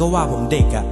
ก็ว่าผมเด็กอะ่ะ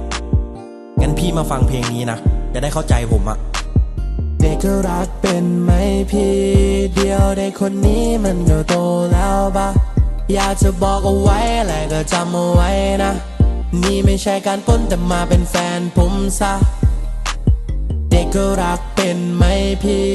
งั้นพี่มาฟังเพลงนี้นะ จะได้เข้าใจผมอะ่ะ เด็กก็รักเป็นไหมพี่เดียวเด็กคนนี้มันก็โตแล้วปะอยากจะบอกเอาไว้แหละก็จำเอาไว้นะ นี่ไม่ใช่การป้นแต่มาเป็นแฟนผมซะ เด็กก็รักเป็นไหมพี่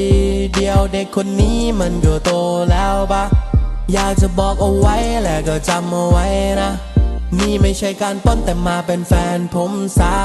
เดียวเด็กคนนี้มันก็โตแล้วปะอยากจะบอกเอาไว้แหละก็จำเอาไว้นะ นี่ไม่ใช่การป้นแต่มาเป็นแฟนผมซะ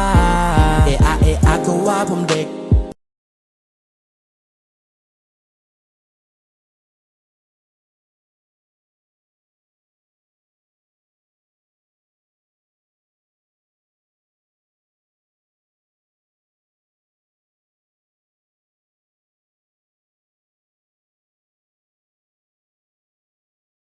เออะเออะก็ว่าผมเด็ก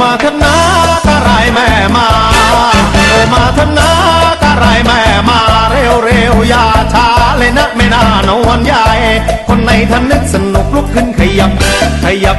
มาธนากะไรแม่มา โอมาธนากะไรแม่มาเร็วเร็วอย่าช้าเลยนะไม่น่านวนใหญ่คนในท่านนึกสนุกลุกขึ้นขยับ ขยับ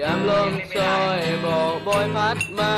ยามลมโชยโบกโบยพัดมา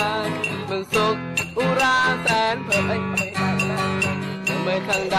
มันสุขอุราแสนเพลินเอ้ยเมื่อข้างใด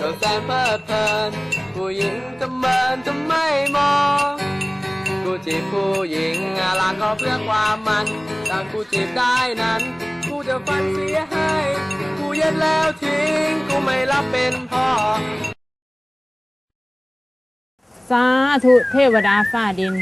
ก็แสนเพลิดเพลินผู้หญิงจะเมินจะไม่มอง กูจีบผู้หญิงอาลางก็เพื่อความมันต่างกูจีบได้นั้น กูจะฟันเสียให้ กูเย็นแล้วทิ้ง กูไม่รับเป็นพ่อ สาธุเทวดาฟ้าดิน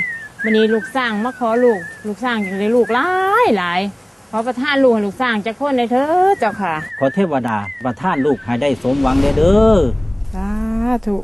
วันนี้ลูกสร้างมาขอลูก ลูกสร้างจะได้ลูกหลายหลายขอประทานลูกให้ลูกสร้างจะคนในเธอเจ้าค่ะ ขอเทวดาประทานลูกให้ได้สมหวังเด้อเด้อสาธุ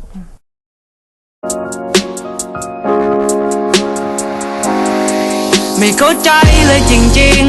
ไม่เข้าใจเลยจริง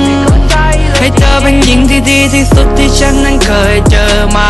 ๆ ให้เธอเป็นหญิงที่ดีที่สุดที่ฉันนั้นเคยเจอมา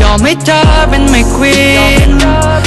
ยอมให้เธอเป็นไม่ควีน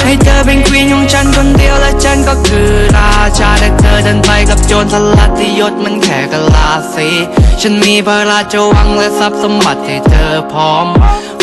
ให้เธอเป็นควีนของฉันคนเดียวและฉันก็คือราชาแต่เธอเดินไปกับโจรสลัดที่ยศมันแค่กะลาสีฉันมีพระราชวังและทรัพย์สมบัติให้เธอพร้อม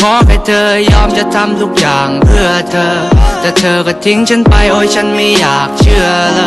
ขอให้เธอยอมจะทำทุกอย่างเพื่อเธอ แต่เธอก็ทิ้งฉันไปโอ้ยฉันไม่อยากเชื่อเล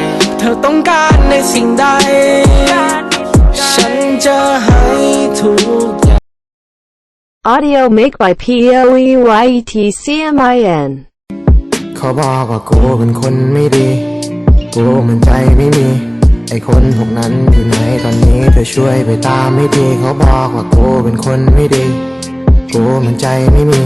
ย เธอต้องการในสิ่งใด ฉันจะให้ทุกอย่าง Audio make by P O E Y E T C M I N เขาบอกว่ากูเป็นคนไม่ดี กูมันใจไม่มี ไอคนพวกนั้นอยู่ไหนตอนนี้เธอช่วยไปตามไม่ดี เขาบอกว่ากูเป็นคนไม่ดี กูมันใจไม่มี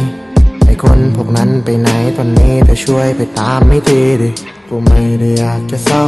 ไอคนพวกนั้นไปไหนตอนนี้เธอช่วยไปตามไม่ทีดิ กูไม่ได้อยากจะเศร้า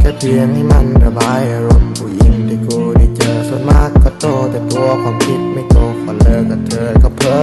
แค่เพียงให้มันระบายอารมณ์ผู้หญิงที่กูได้เจอส่วนมากก็โตแต่ตัวความคิดไม่โตขอเลิกกับเธอก็เพ้อ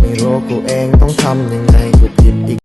ไม่รู้กูเองต้องทำยังไงกูผิดอีก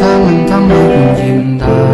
ถ้ามันทำให้คุณยิ้มได้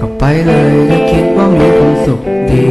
ก็ไปเลยอย่าคิดว่ามีคงสุขดี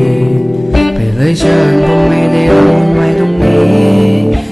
ไปเลยเชิญผมไม่ได้เอามันไว้ตรงนี้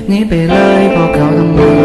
นี่ไปเลยเพราะเขาทำให้ผมแ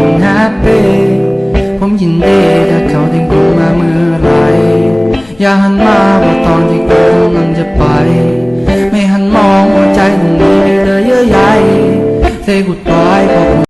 อย่าหันมาเพราะตอนที่คุณกำลังจะไป ไม่หันมองหัวใจตรงนี้ให้เลยเยอะใหญ่ Say goodbye เพราะผม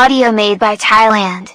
Audio made by Thailand.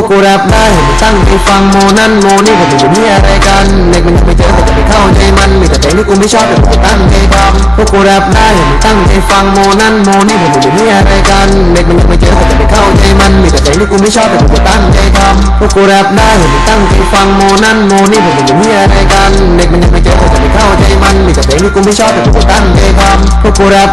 วกกูแรปได้ไม่ตั้งใจฟังโมนั่นโมนี่ผมอยู่นี่อะไรกันเด็กมันยังไม่เจอแต่จะไม่เข้าใจมันมีแต่เพลงที่กูไม่ชอบแต่กูตั้งใจทำพวกกูแรปได้ไม่ตั้งใจฟังโมนั่นโมนี่ผมอยู่นี่อะไรกันเด็กมันยังไม่เจอแต่จะไม่เข้าใจมันมีแต่เพลงที่กูไม่ชอบแต่กูตั้งใจทำพวกกูแรปได้ไม่ตั้งใจฟังโมนั่นโมนี่ผมอยู่นี่อะไรกันเด็กมันยังไม่เจอแต่จะไม่เข้าใจมันมีแต่เพลงที่กูไม่ชอบแต่กูตั้งใจทำพวกกูแรป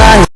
ได้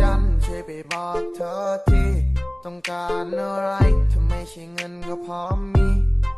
จันช่วยไปบอกเธอทีต้องการอะไรถ้าไม่ใช่เงินก็พร้อมมี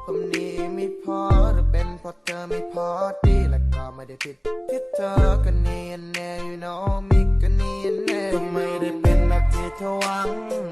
ผมดีไม่พอหรือเป็นเพราะเธอไม่พอดีและก็ไม่ได้ผิดที่เธอก็เนียนแน่ you know me ก็เนียนแน่ก็ไม่ได้เป็นแบบที่เธอหวัง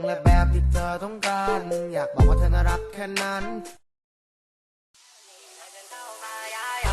และแบบที่เธอต้องการ อยากบอกว่าเธอน่ารักแค่นั้น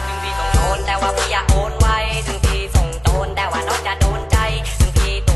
ถึงพี่ส่งโจรแต่ว่าพี่อยากโอนไวถึงพี่ส่งโจรแต่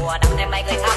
พี่ตัวดำแ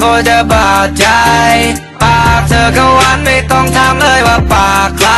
คตรจะบาดใจ ปากเธอก็หวานไม่ต้องถามเลยว่าปากใคร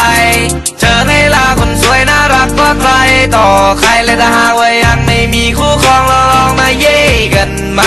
เธอไม่ลาคนสวยน่ารักกว่าใคร ต่อใครเลยถ้าหากว่ายังไม่มีคู่ครองเราลองมาเย่กันไหม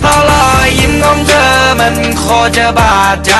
เพราะรอยยิ้มของเธอมันโคตรจะบาดใจ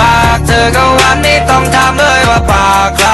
ปากเธอก็หวานไม่ต้องถามเลยว่าปากใคร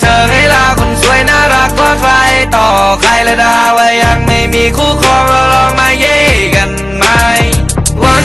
เธอไม่ลาคนสวยน่ารักกว่าใคร ต่อใครเลยถ้าหากว่ายังไม่มีคู่ครองเราลองมาเย่กัน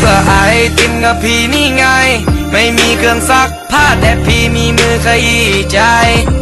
ไหมหวานกว่าไอติมกับพี่นี่ไง ไม่มีเครื่องซักผ้าแต่พี่มีมือขยี้ใจ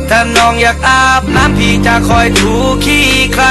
ถ้าน้องอยากอาบน้ำพี่จะคอยถูขี้ใคร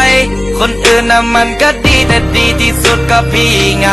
คนอื่นน่ะมันก็ดีแต่ดีที่สุดก็พี่ไง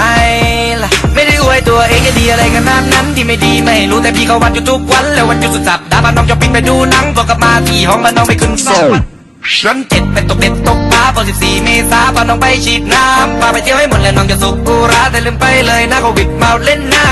ล่ะไม่ได้อวยตัวเองจะดีอะไรกันนั้นนั้นที่ไม่ดีไม่รู้แต่พี่เขาวันอยู่ทุกวันแล้ววันหยุดสุดสัปดาห์บ้านน้องจะปิดไปดูหนังพอกลับมาที่ห้องบ้านน้องไปขึ้นโรันเจ็ดเป็นตกเด็ดตกปลาพอสิบสี่เมษาพาน้องไปฉีดน้ำพาไปเที่ยวให้หมดเลยน้องจะสุกอุราแต่ลืมไปเลยนะโควิดมาเล่นน้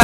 ำ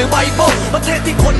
หรือไบเบิลประเทศที่คน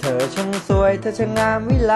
เธอช่างสวยเธอช่างงามวิไล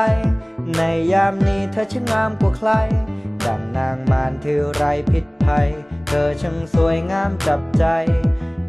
ในยามนี้เธอช่างงามกว่าใครดังนางมารที่ไรพิษภัย เธอช่างสวยงามจับใจ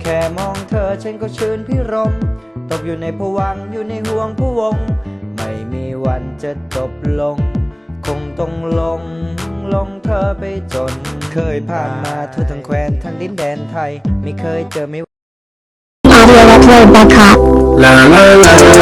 แค่มองเธอฉันก็ชื่นพิรม ตกอยู่ในผวังอยู่ในห่วงผู้วง วันจะจบลง คงต้องลง ลงเธอไปจน เคยผ่านมาทั่วทั้งแคว้นทั้งดินแดนไทย ไม่เคยเจอไม่ Audio upload by Cop. La la la la la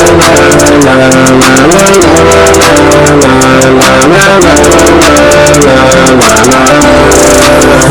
la la la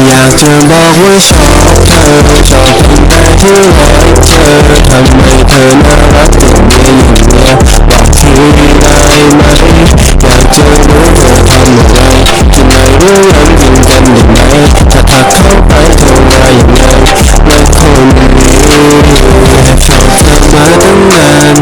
อยากจะบอกว่าชอบเธอชอบตั้งแต่ที่แรกเจอทำไมเธอน่ารักอย่างนี้อย่าง ทีมีได้ไหมอยากเจอรู้เธอทำอะไรกินไหนหรือยังยิงกันหรือไม่ถ้าทักเข้าไปเธอว่าอย่างไรและคนรู้เขาทักมาตั้งนาน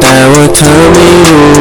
แต่ว่าเธอไม่รู้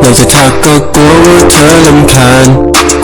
อยากจะทักก็กลัวว่าเธอลำคาญ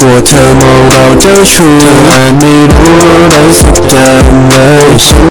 กลัวเธอมองเราเจ้าชู้เธออาจไม่รู้อะไรสักอย่างเลย